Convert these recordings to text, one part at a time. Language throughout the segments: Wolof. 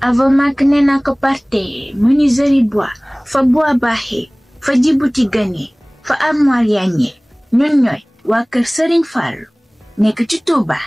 Avomac nee na ko parte menuiserie bois fa bois baaxee fa jibuti gane fa armoire yàññee ñun ñooy waa kër Sëriñ Fàllu nekk ci Touba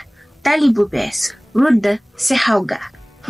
tali bu bees route de Sexawga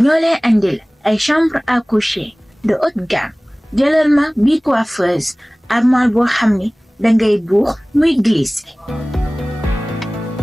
ñoo leen andil ay chambre à coucher de haute gamme jëlal ma bii coiffeuse armoire boo xam ni dangay buux muy glissé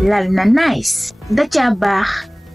lal na nice da caa baax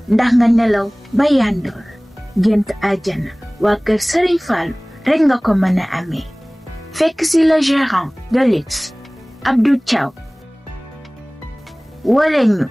ndax nga nelaw ba yàndoor gént àjjana waa kër Sëriñ Fàllu rek nga ko mën a amee fekk si le gérant de luxe Abdou Thiaw woo leen ñu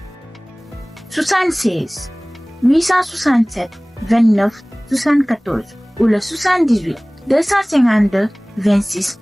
76 867 29 74 ou le 78 252 26